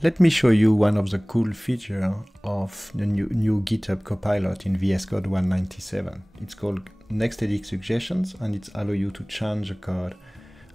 Let me show you one of the cool features of the new, new GitHub Copilot in VS Code 197. It's called Next Edit Suggestions and it allows you to change the code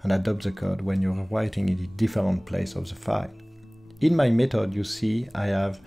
and adopt the code when you're writing in a different place of the file. In my method, you see I have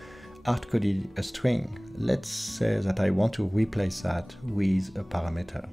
hard-coded a string. Let's say that I want to replace that with a parameter.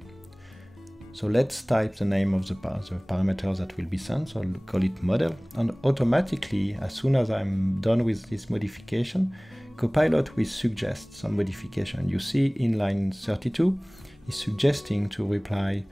So let's type the name of the, par the parameter that will be sent, so I'll call it model, and automatically, as soon as I'm done with this modification, Copilot will suggest some modification. You see in line 32, is suggesting to reply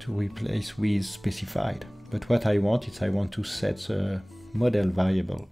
to replace with specified. But what I want is I want to set the model variable.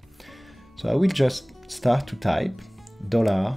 So I will just start to type dollar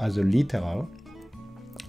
as a literal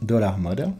dollar model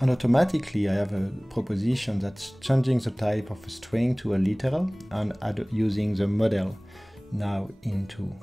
and automatically I have a proposition that's changing the type of a string to a literal and add, using the model now into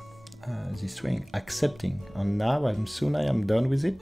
uh, the string, accepting. And now I'm soon I am done with it.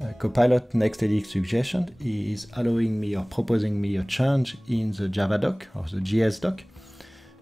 Uh, Copilot next edit suggestion is allowing me or proposing me a change in the Java doc or the JS doc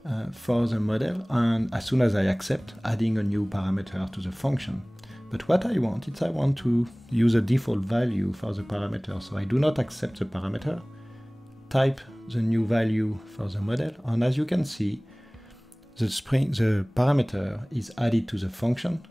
uh, for the model and as soon as I accept adding a new parameter to the function but what I want is I want to use a default value for the parameter. So I do not accept the parameter, type the new value for the model. And as you can see, the, spring, the parameter is added to the function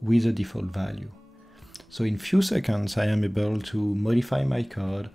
with a default value. So in few seconds, I am able to modify my code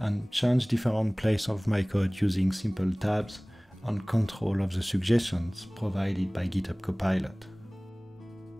and change different place of my code using simple tabs and control of the suggestions provided by GitHub Copilot.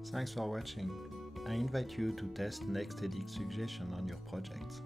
Thanks for watching. I invite you to test next edit suggestion on your projects.